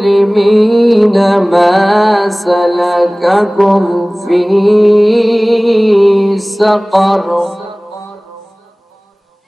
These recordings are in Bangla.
المجرمين ما سلككم في سقر.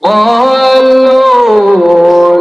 قالوا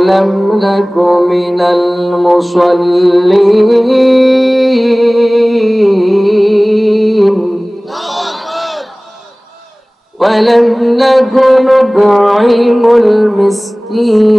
لم نك من المصلين. ولم نك نطعم المسكين.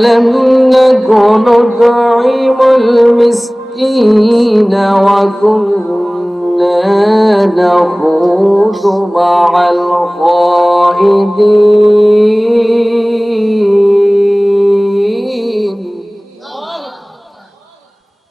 ولم نك نطعم المسكين وكنا نخوض مع الخائضين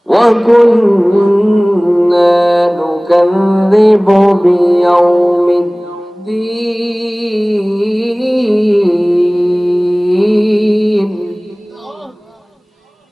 وكنا نكذب بيوم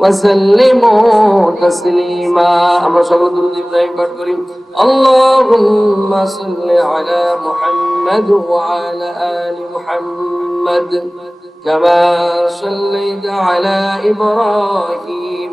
وسلموا تسليما. আমরা شاء الله ইব্রাহিম পাঠ করি। আল্লাহুম্মা সাল্লি আলা মুহাম্মাদ ওয়া আলা كما صليت على إبراهيم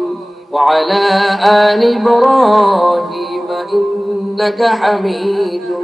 وعلى آل إبراهيم إنك حميد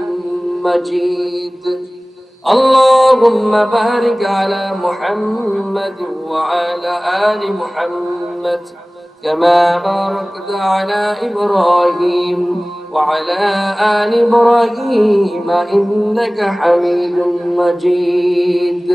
مجيد اللهم بارك على محمد وعلى آل محمد كما باركت على إبراهيم وعلى آل إبراهيم إنك حميد مجيد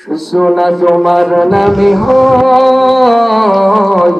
সুসোনা তোমার নামে হয়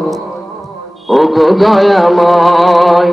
ও গো দয়াময়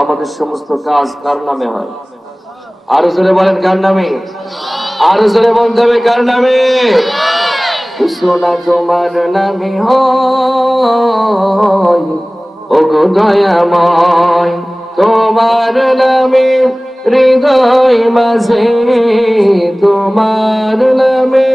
আমাদের সমস্ত কাজ কার নামে হয় আরও জোরে বলেন কার নামে? আরও জোরে বলতে হবে কার নামে? সুসোনা তোমার নামে হয়। ও গো দয়াময়, তোমার নামে, হৃদয় মাঝে, তোমার নামে,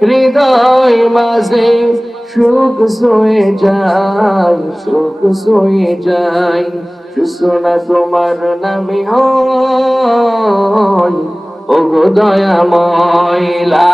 হৃদয় মাঝে, সুখ সয়ে যায়, সুখ সয়ে যায়। সুসোনা তোমার নামে হয় ও গো দয়াময়, লা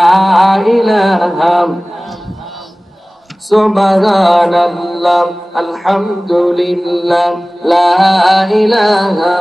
ইলাহা সুবহানাল্লাহ, আলহামদুলিল্লাহ, লা ইলাহা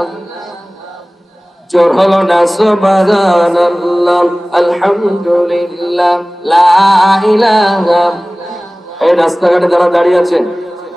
জোর হলো না, সুবহানাল্লাহ, আলহামদুলিল্লাহ, লা এই রাস্তাঘাটে যারা দাঁড়িয়ে আছেন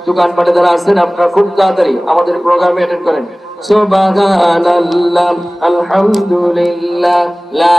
দোকানপাটে যারা আছেন, আপনারা খুব তাড়াতাড়ি আমাদের প্রোগ্রামে অ্যাটেন্ড করেন। সুবহানাল্লাহ, আলহামদুলিল্লাহ, লা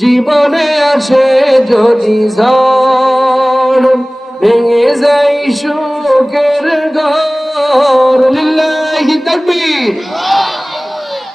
জীবনে আসে যদি ঝড় ভেঙে যাই সুখের ঘর, লিল্লাহি তাকবীর।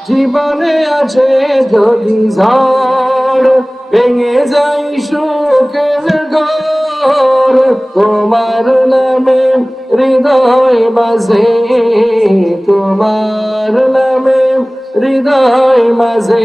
জীবনে আছে যদি ঝড় ভেঙে যাই সুখের ঘর। তোমার নামে হৃদয় মাঝে, তোমার নামে হৃদয় মাঝে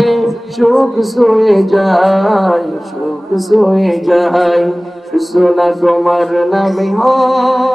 সুখ শুয়ে যায়, সুখ শুয়ে যায়। সুসোনা তোমার নামে হয়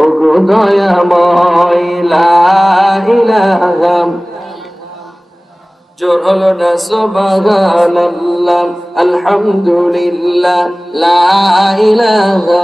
ও গো দয়াময়, লা ইলাহা জোর হলো না সুবহানাল্লাহ আলহামদুলিল্লাহ লা ইলাহা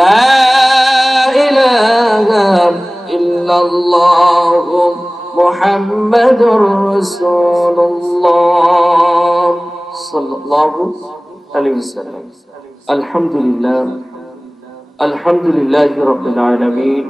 লা ইলাহা ইল্লাল্লাহ محمد رسول الله صلى الله عليه وسلم الحمد لله الحمد لله رب العالمين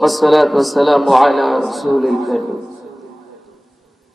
والصلاة والسلام على رسول الكريم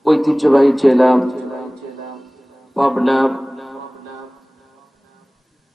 ঐতিহ্যবাহী জেলা পাবনা,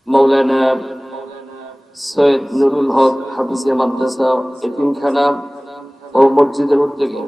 মৌলানা সৈয়দ নুরুল হক হাফিজিয়া মাদ্রাসা এতিমখানা ও মসজিদের উদ্যোগে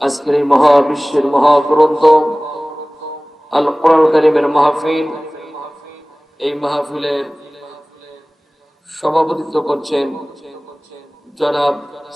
আজকের এই মহাবিশ্বের মহাগ্রন্থ আল কোরআন কারিমের মাহফিল এই মাহফিলের সভাপতিত্ব করছেন জনাব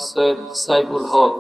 সৈয়দ সাইফুল হক।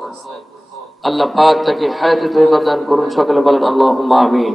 আল্লাহ পাক তাকে হায়াতে তৈবা দান করুন। সকলে বলেন আল্লাহ আমিন।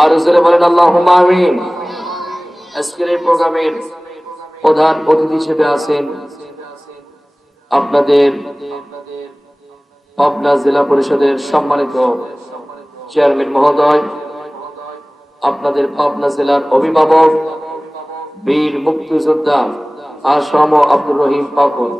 আর জোরে বলেন আল্লাহ আমিন। আজকের এই প্রোগ্রামের প্রধান অতিথি হিসেবে আছেন আপনাদের পাবনা জেলা পরিষদের সম্মানিত চেয়ারম্যান মহোদয়, আপনাদের পাবনা জেলার অভিভাবক, বীর মুক্তিযোদ্ধা আসম আব্দুর রহিম পাকুন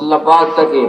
আল্লাহ পাক তাকে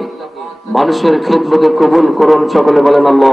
মানুষের খেদমতে কবুল করুন সকলে বলেন আল্লাহ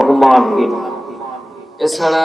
এছাড়া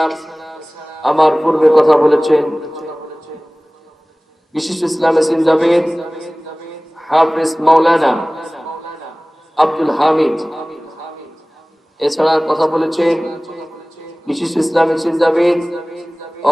আমার পূর্বে কথা বলেছেন বিশিষ্ট ইসলামী সিন্দাবিদ হাফিজ মাওলানা আব্দুল হামিদ। এছাড়া কথা বলেছেন বিশিষ্ট ইসলামী চিন্তাবিদ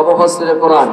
অবহস্তের কোরআন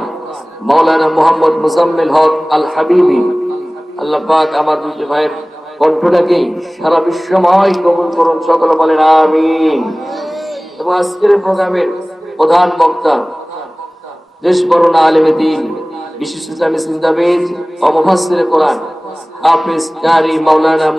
মাওলানা মোহাম্মদ মুজাম্মিল হক আল হাবিবি। আল্লাহ পাক আমার দুটি ভাইয়ের কণ্ঠটাকে সারা বিশ্বময় কবুল করুন, সকলে বলেন আমিন। এবং আজকের প্রোগ্রামের প্রধান বক্তা দেশ বরণা আলেমে দিন হাফিজ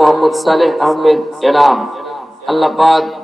মোহাম্মদ সালেহ আহমেদ আল্লাহ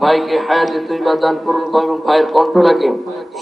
ভাইকে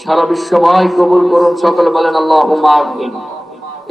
সারা বিশ্বময় কবুল করুন, সকলে বলেন আল্লাহুম্মা আমিন।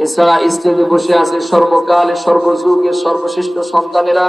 এছাড়া স্টেজে বসে আছে সর্বকালে, সর্বযুগের সর্বশ্রেষ্ঠ সন্তানেরা।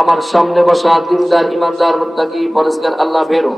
আমার সামনে বসা দিনদার, ইমানদার, মুত্তাকি পরিষ্কার আল্লাহ বেরো।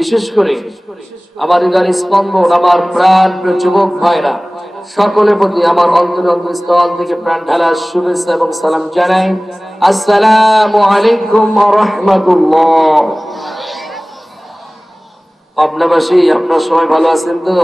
বিশেষ করে আমার হৃদয়ের স্পন্দন, আমার প্রাণ যুবক ভাইরা, সকলের প্রতি আমার অন্তর স্থল থেকে প্রাণ ঢালার শুভেচ্ছা এবং সালাম জানাই। আসসালামু আলাইকুম ওয়া রাহমাতুল্লাহ। সবাই ভালো আছেন তো?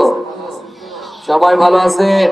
সবাই ভালো আছেন?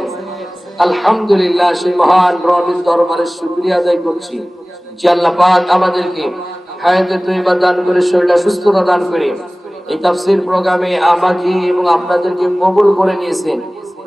আলহামদুলিল্লাহ, সেই মহান রবির দরবারে শুকরিয়া আদায় করছি। যে আল্লাহ পাক আমাদেরকে তৈবা দান করে, শরীরটা সুস্থতা দান করে, এই তাফসীর প্রোগ্রামে আমাকে এবং আপনাদেরকে কবুল করে নিয়েছেন।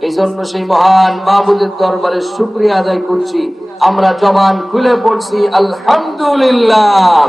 এই জন্য সেই মহান মাহবুদের দরবারে শুকরিয়া আদায় করছি। আমরা জবান খুলে পড়ছি, আলহামদুলিল্লাহ।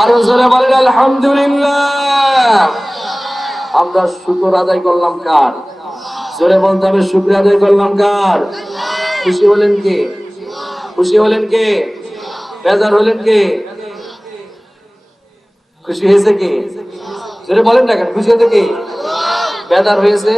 আরও জোরে বলেন, আলহামদুলিল্লাহ। আমরা শুকর আদায় করলাম কার? জোরে বলতে হবে, শুক্রিয়া আদায় করলাম কার? খুশি হলেন কে? খুশি হলেন কে? বেজার হলেন কে? খুশি হয়েছে কে? জোরে বলেন না কেন, খুশি হয়েছে কে? বেজার হয়েছে?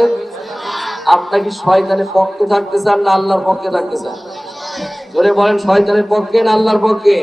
আপনার কি শয়তানের পক্ষে থাকতে চান না আল্লাহর পক্ষে থাকতে চান? জোরে বলেন, শয়তানের পক্ষে না আল্লাহর পক্ষে?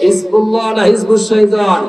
হিজবুল্লাহ না হিজবুল শৈতান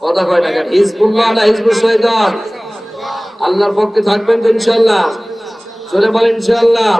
কথা কয় না কেন, হিজবুল্লাহ না হিজবুল শৈতান আল্লাহর পক্ষে থাকবেন তো ইনশাল্লাহ চলে বলেন ইনশাল্লাহ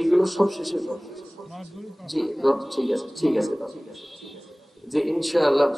এইগুলো সব শেষে জি ঠিক আছে ঠিক আছে। জি ইনশাআল্লাহ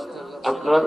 আপনারা,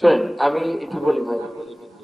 শোনেন, আমি একটু বলি ভাই,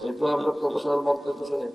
যেহেতু আমরা প্রফেশনাল বক্তব্য শোনেন,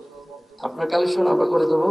আপনার কালেকশন আমরা করে দেবো।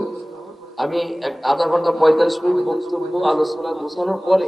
আমি এক আধা ঘণ্টা পঁয়তাল্লিশ মিনিট বক্তব্য, আলোচনা গোছানোর পরে,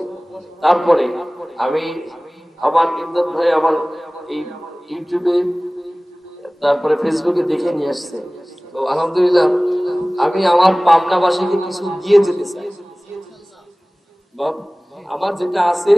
তারপরে আমি আমার ইমদাদ ভাই, আমার এই ইউটিউবে তারপরে ফেসবুকে দেখে নিয়ে আসছে। তো আলহামদুলিল্লাহ, আমি আমার পাবনাবাসীকে কিছু দিয়ে যেতে চাই। আমার যেটা আছে,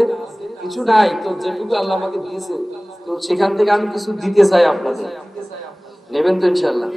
কিছু নাই, তো যেটুকু আল্লাহ আমাকে দিয়েছে, তো সেখান থেকে আমি কিছু দিতে চাই আপনাদের। নেবেন তো ইনশাল্লাহ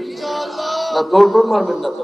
না, দৌড় দৌড় মারবেন না তো।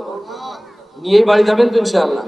নিয়েই বাড়ি যাবেন তো ইনশাল্লাহ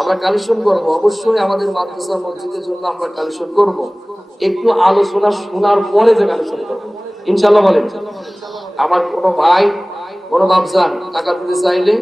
আমরা কালেকশন করব, অবশ্যই আমাদের মাদ্রাসা মসজিদের জন্য আমরা কালেকশন করব। একটু আলোচনা শোনার পরে যে কালেকশন করব। ইনশাল্লাহ বলেন। আমার কোনো ভাই, কোনো বাবজান টাকা দিতে চাইলে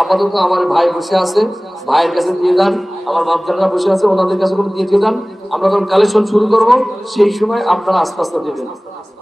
আপাতত আমার ভাই বসে আছে, ভাইয়ের কাছে দিয়ে যান, আমার বাবজানরা বসে আছে, ওনাদের কাছে কোনো দিয়ে দিয়ে দেন। আমরা যখন কালেকশন শুরু করব, সেই সময় আপনারা আস্তে আস্তে দেবেন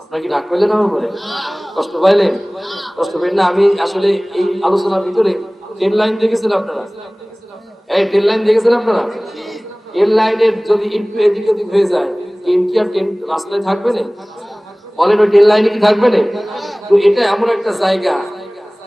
আপনারা কি রাগ পেলেন আমার বলে কষ্ট পাইলেন? কষ্ট পেলেন না? আমি আসলে এই আলোচনার ভিতরে ট্রেন লাইন দেখেছেন আপনারা? এই ট্রেন লাইন দেখেছেন আপনারা? রেল লাইনের যদি একটু এদিক ওদিক হয়ে যায় ট্রেন কি আর ট্রেন রাস্তায় থাকবে না? বলেন, ওই লাইনে কি থাকবে না তো এটা এমন একটা জায়গা।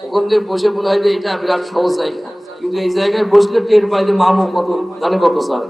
ওখান বসে মনে হয় যে এটা বিরাট সহজ জায়গা। কিন্তু এই জায়গায় বসলে টের পাই যে মামু কত, জানে কত স্যার।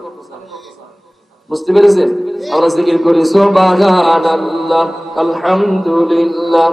বুঝতে পেরেছেন? আমরা জিকির করি, সুবহানাল্লাহ, আলহামদুলিল্লাহ।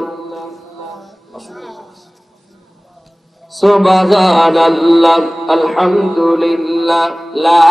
সুবহানাল্লাহ, আলহামদুলিল্লাহ, লা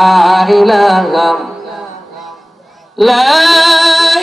ইলাহা লা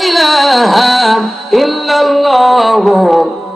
ইলাহা ইল্লাল্লাহ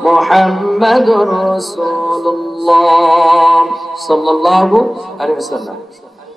মুহাম্মাদুর রাসূলুল্লাহ সাল্লাল্লাহু আলাইহি ওয়াসাল্লাম।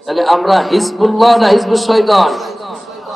তাহলে আমরা হিজবুল্লাহ না হিজবুল শয়তান?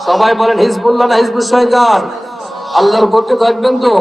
সবাই বলেন হিজবুল্লাহ না হিজবুল শয়তান? আল্লাহর পক্ষে থাকবেন তো?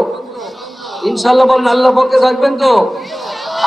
ইনশাআল্লাহ বলেন আল্লাহর পক্ষে থাকবেন তো?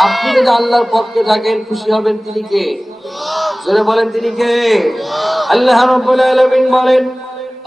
আপনি যদি আল্লাহর পক্ষে থাকেন, খুশি হবেন তিনি কে? জোরে বলেন তিনি কে? আল্লাহ রাব্বুল আলামিন বলেন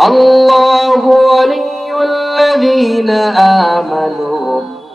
আল্লাহু ওয়ালিয়ুল্লাযীনা আমানু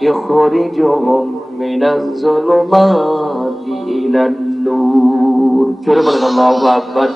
ইখরিজুহুম মিনাজ যুলুমাতি ইলান নূর। জোরে বলেন, আল্লাহু আকবার।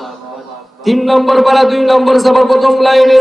তিন নম্বর পারা, দুই নম্বর সবার প্রথম লাইনে।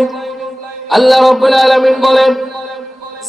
আল্লাহ রাব্বুল আলামিন বলেন,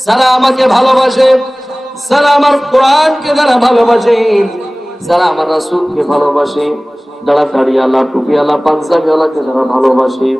যারা আমাকে ভালোবাসে, যারা আমার কোরআনকে যারা ভালোবাসে, যারা আমার রাসূলকে ভালোবাসে যারা দাড়িয়ালা টুপিয়ালা পাঞ্জাবিওয়ালাকে যারা ভালোবাসে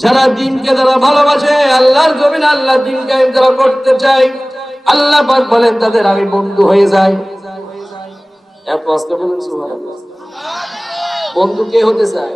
যারা দিনকে যারা ভালোবাসে, আল্লাহর জমিন আল্লাহ দিন কায়েম যারা করতে চায়, আল্লাহ পাক বলেন তাদের আমি বন্ধু হয়ে যাই। এত আজকে বলেন বন্ধু কে হতে চায়?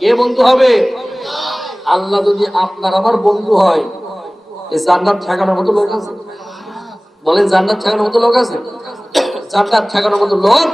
কে বন্ধু হবে? আল্লাহ যদি আপনার আমার বন্ধু হয় এই জান্নাত ঠেকানোর মতো লোক আছে? বলেন, জান্নাত ঠেকানোর মতো লোক আছে? জান্নাত ঠেকানোর মতো লোক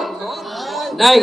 নাই।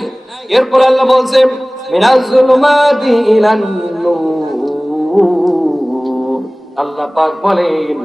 এরপর আল্লাহ বলছে মিনাজ জুলুমাতি ইলান নূর আল্লাহ পাক বলেন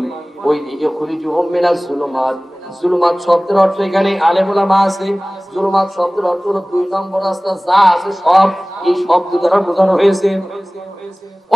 ওই দিকে খুলিজুহুম মিনাজ জুলুমাত। জুলুমাত শব্দের অর্থ এখানে আলেম ওলামা আছে। জুলুমাত শব্দের অর্থ হলো দুই নম্বর রাস্তা যা আছে সব। এই শব্দ দ্বারা বোঝানো হয়েছে।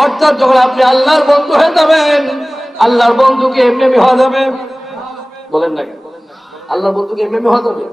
অর্থাৎ যখন আপনি আল্লাহর বন্ধু হয়ে যাবেন, আল্লাহর বন্ধুকে এমনি এমনি হওয়া যাবে। বলেন না আল্লাহর বন্ধুকে এমনি এমনি হওয়া যাবে?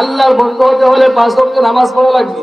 আল্লাহর বন্ধু হতে হলে পাঁচ ওয়াক্ত নামাজ পড়া লাগবে।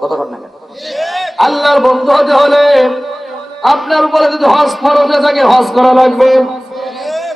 কথা কর না কেন? আল্লাহর বন্ধু হতে হলে আপনার উপরে যদি হজ ফরজ থাকে, হজ করা লাগবে।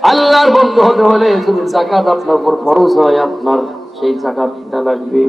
আল্লাহর বন্ধু হতে হলে যদি জাকাত আপনার উপর ফরজ হয়, আপনার সেই জাকাত দিতে লাগবে।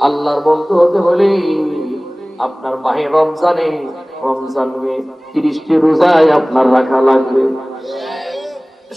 আল্লাহর বন্ধু হতে হলে আপনার মাহে রমজানে রমজানে তিরিশটি রোজায় আপনার রাখা লাগবে।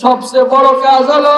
সবচেয়ে বড় কাজ হলো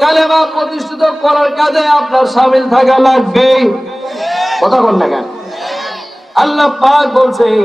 কালেমা প্রতিষ্ঠিত করার কাজে আপনার সামিল থাকা লাগবে। কথা বল না কেন? আল্লাহ পাক বলছেন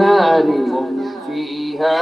নারি হুম ফিহা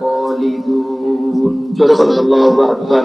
খালিদুন জোরে বলেন আল্লাহু আকবার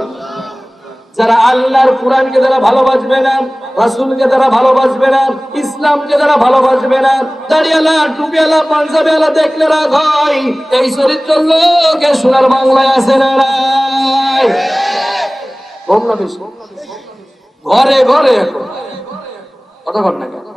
যারা আল্লাহর কোরআনকে যারা ভালোবাসবে না, রাসূলকে যারা ভালোবাসবে না, ইসলামকে যারা ভালোবাসবে না, দাড়িয়ালা টুপিয়ালা পাঞ্জাবিয়ালা দেখলে রাগ হয়। এই চরিত্র লোকে সোনার বাংলায় আছে না ঘরে ঘরে এখন। কথা কেন?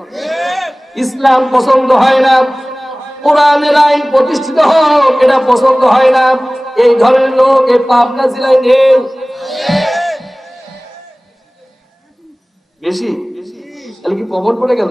ইসলাম পছন্দ হয় না। কোরআনের আইন প্রতিষ্ঠিত হোক, এটা পছন্দ হয় না। এই ধরনের লোক এই পাবনা জেলায় নেই। বেশি? তাহলে কি পড়ে গেল?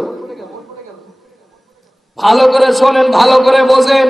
ভালো করে শোনেন, ভালো করে বোঝেন।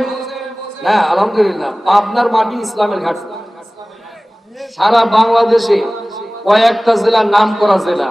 না, আলহামদুলিল্লাহ আপনার মাটি ইসলামের ঘাট। সারা বাংলাদেশে কয়েকটা জেলার নাম করা জেলা।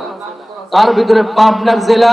তার ভিতরে পাবনার জেলা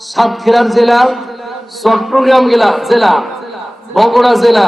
সাতক্ষীরার জেলা, চট্টগ্রাম জেলা জেলা, বগুড়া জেলা,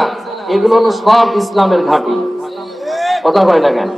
এগুলো হলো সব ইসলামের ঘাঁটি। কথা কয় না কেন?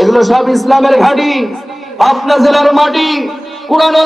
এগুলো সব ইসলামের ঘাঁটি। পাবনা জেলার মাটি কোরআন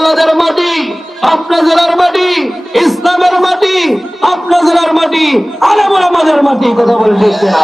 মাটি, পাবনা জেলার মাটি, ইসলামের মাটি, পাবনা জেলার মাটি আলম আমাদের মাটি, কথা বলে দেখতে না